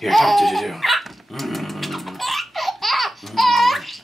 Here, do, do, do. Mm. Mm.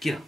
Get him.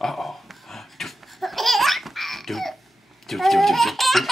Uh-oh. Do, do, do, do, do, do.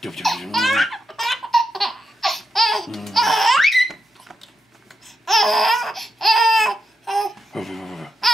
Do, do, do, do. Mm. Oof. Do, do,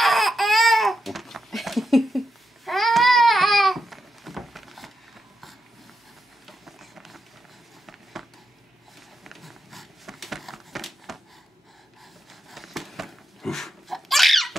do,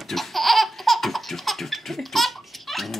do, do, do. Mm.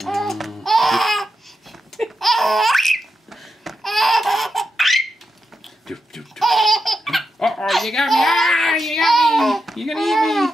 Mm. Do, do, do. Uh-oh, you got me! Ah, you got me! You gonna eat me!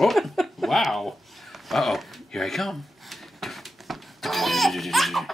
Oh, wow. Uh-oh, here I come. Now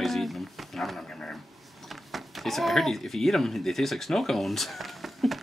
he's eating them. Nom, I heard if you eat them, they taste like snow cones.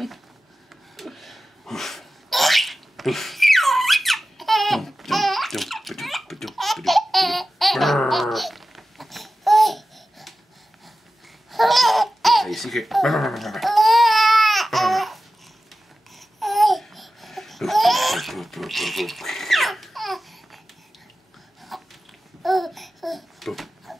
Dum, brr.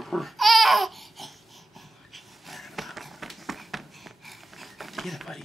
Brr. Get it, buddy.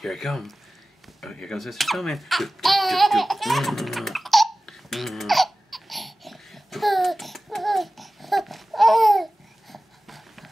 Here I come. Oh, here comes Mr. Snowman. Mm.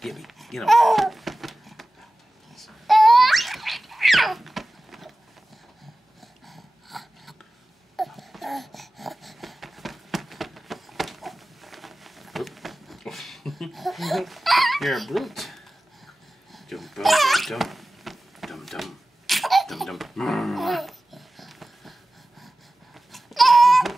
Get me. Get him. You're a brute. Dum dum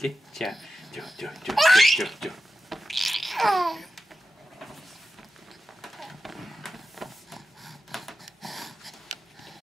给讲，就就就就就。就就就就